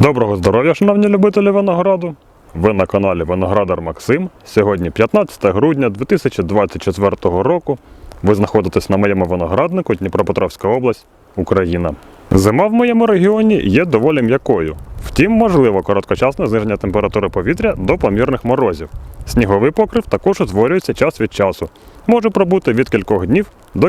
Доброго здоров'я, шановні любителі винограду! Ви на каналі Виноградар Максим. Сьогодні 15 грудня 2024 року. Ви знаходитесь на моєму винограднику Дніпропетровська область, Україна. Зима в моєму регіоні є доволі м'якою. Втім, можливо короткочасне зниження температури повітря до помірних морозів. Сніговий покрив також утворюється час від часу. Може пробути від кількох днів до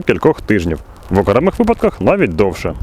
кількох тижнів, в окремих випадках навіть довше.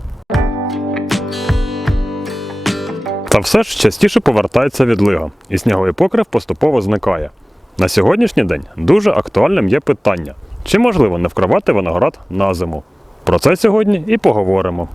Та все ж частіше повертається відлига, і сніговий покрив поступово зникає. На сьогоднішній день дуже актуальним є питання, чи можливо не вкривати виноград на зиму. Про це сьогодні і поговоримо.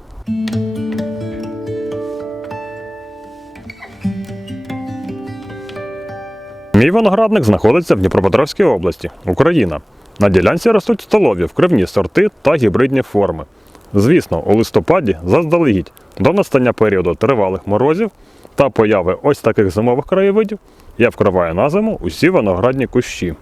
Мій виноградник знаходиться в Дніпропетровській області, Україна. На ділянці ростуть столові, вкривні сорти та гібридні форми. Звісно, у листопаді заздалегідь до настання періоду тривалих морозів та появи ось таких зимових краєвидів я вкриваю на зиму усі виноградні кущі.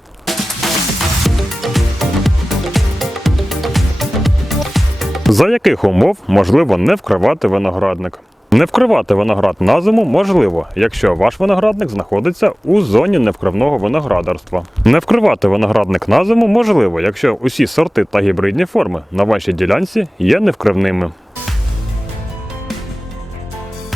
За яких умов можливо не вкривати виноградник? Не вкривати виноград на зиму можливо, якщо ваш виноградник знаходиться у зоні невкривного виноградарства. Не вкривати виноградник на зиму можливо, якщо усі сорти та гібридні форми на вашій ділянці є невкривними.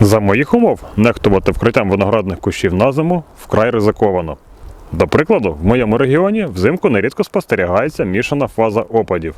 За моїх умов нехтувати вкриттям виноградних кущів на зиму вкрай ризиковано. До прикладу, в моєму регіоні взимку нерідко спостерігається мішана фаза опадів: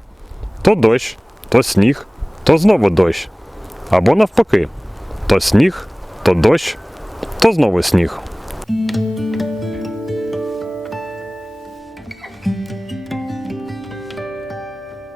то дощ, то сніг, то знову дощ. Або навпаки, то сніг, то дощ, то знову сніг.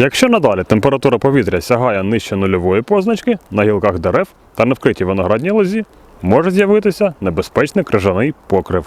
Якщо надалі температура повітря сягає нижче нульової позначки на гілках дерев та на вкритій виноградній лозі, може з'явитися небезпечний крижаний покрив.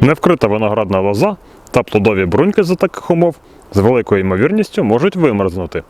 Невкрита виноградна лоза та плодові бруньки за таких умов з великою ймовірністю можуть вимерзнути.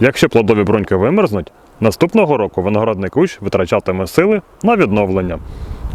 Якщо плодові бруньки вимерзнуть, наступного року виноградний кущ витрачатиме сили на відновлення.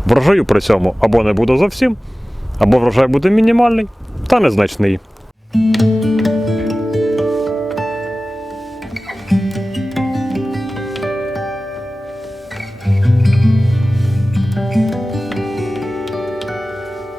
Врожаю при цьому або не буде зовсім, або врожай буде мінімальний та незначний.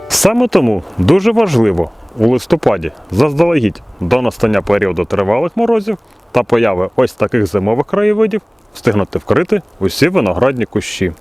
Саме тому дуже важливо у листопаді заздалегідь до настання періоду тривалих морозів та появи ось таких зимових краєвидів встигнути вкрити усі виноградні кущі.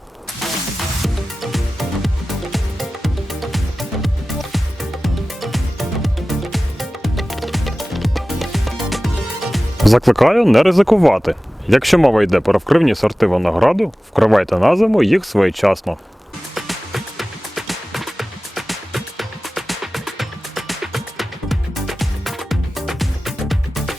Закликаю не ризикувати. Якщо мова йде про вкривні сорти винограду, вкривайте на зиму їх своєчасно.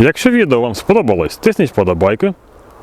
Якщо відео вам сподобалось, тисніть вподобайки,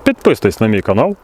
підписуйтесь на мій канал.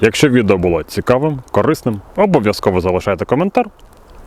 Якщо відео було цікавим, корисним, обов'язково залишайте коментар.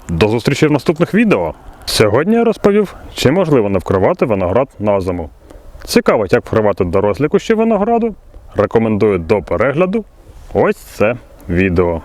До зустрічі в наступних відео. Сьогодні я розповів, чи можливо не вкривати виноград на зиму. Цікавить, як вкривати дорослі кущі винограду. Рекомендую до перегляду ось це відео.